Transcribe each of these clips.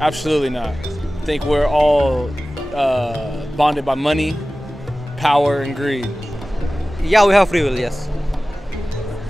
Absolutely not. I think we're all uh, bonded by money, power, and greed. Yeah, we have free will. Yes.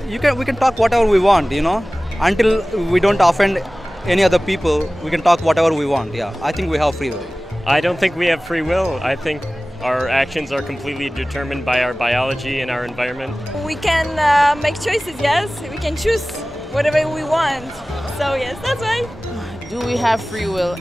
You can we can talk whatever we want. You know, until we don't offend any other people, we can talk whatever we want. Yeah, I think we have free will. I don't think we have free will. I think our actions are completely determined by our biology and our environment. We can uh, make choices, yes? We can choose whatever we want. So, yes, that's why. Do we have free will?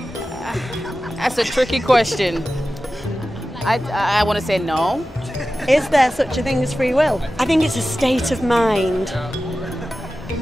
That's a tricky question. I, I want to say no. Is there such a thing as free will? I think it's a state of mind.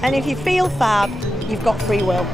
And if you feel fab, you've got free will.